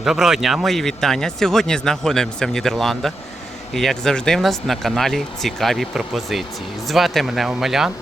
Доброго дня, мої вітання. Сьогодні знаходимося в Нідерландах. І як завжди, в нас на каналі цікаві пропозиції. Звати мене Омелян.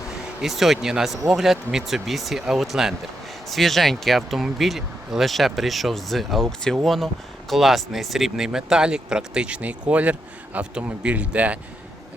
І сьогодні у нас огляд Mitsubishi Outlander. Свіженький автомобіль лише прийшов з аукціону. Класний срібний металік, практичний колір. Автомобіль йде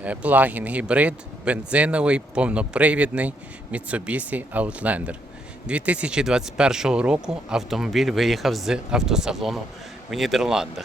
е, плагін гібрид, бензиновий, повнопривідний Mitsubishi Outlander. 2021 року автомобіль виїхав з автосалону в Нідерландах.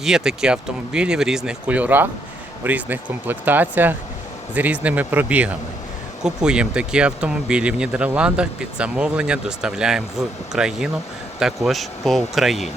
Є такі автомобілі в різних кольорах, в різних комплектаціях з різними пробігами. Купуємо такі автомобілі в Нідерландах, під замовлення доставляємо в Україну, також по Україні.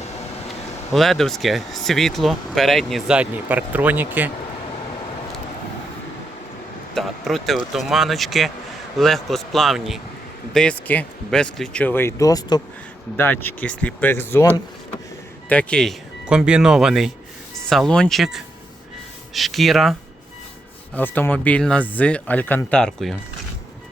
Ледовське світло, передні, задні парктроніки. Так, протиотуманочки, легкосплавні диски, безключовий доступ, датчики сліпих зон, такий комбінований салончик, шкіра автомобільна з алькантаркою.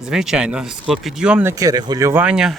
Звичайно, склопідйомники, регулювання.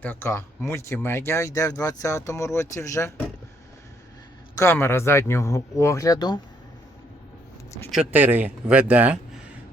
Така мультимедіа йде в 2020 році вже. Камера заднього огляду. 4 ВД,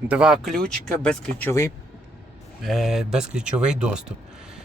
два ключики, безключовий, е, безключовий доступ.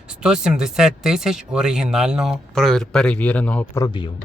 170 тисяч оригінального перевіреного пробігу.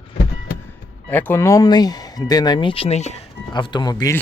Економний, динамічний автомобіль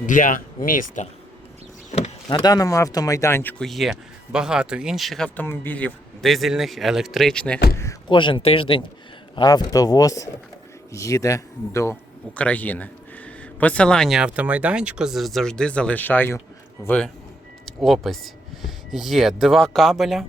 для міста. На даному автомайданчику є багато інших автомобілів, дизельних, електричних. Кожен тиждень автовоз їде до України. Посилання автомайданчику завжди залишаю в описі. Є два кабеля,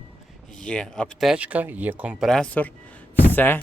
є аптечка, є компресор. Все,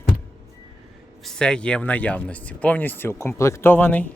все є в наявності. Повністю укомплектований,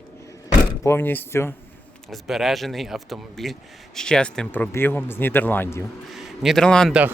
повністю збережений автомобіль з чесним пробігом з Нідерландів. В Нідерландах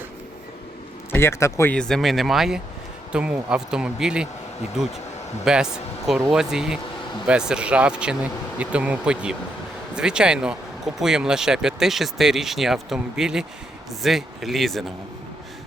як такої зими немає, тому автомобілі йдуть без корозії, без ржавчини і тому подібне. Звичайно, купуємо лише 5-6-річні автомобілі з лізингом.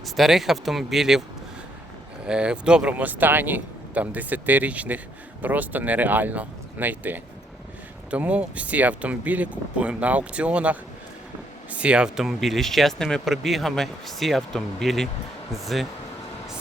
Старих автомобілів е, в доброму стані, там 10-річних, просто нереально знайти. Тому всі автомобілі купуємо на аукціонах, всі автомобілі з чесними пробігами, всі автомобілі з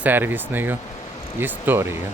сервісною історією.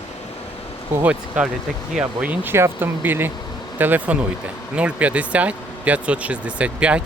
Кого цікавлять такі або інші автомобілі, телефонуйте 050 565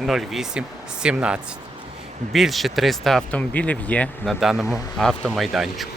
08 17. Більше 300 автомобілів є на даному автомайданчику.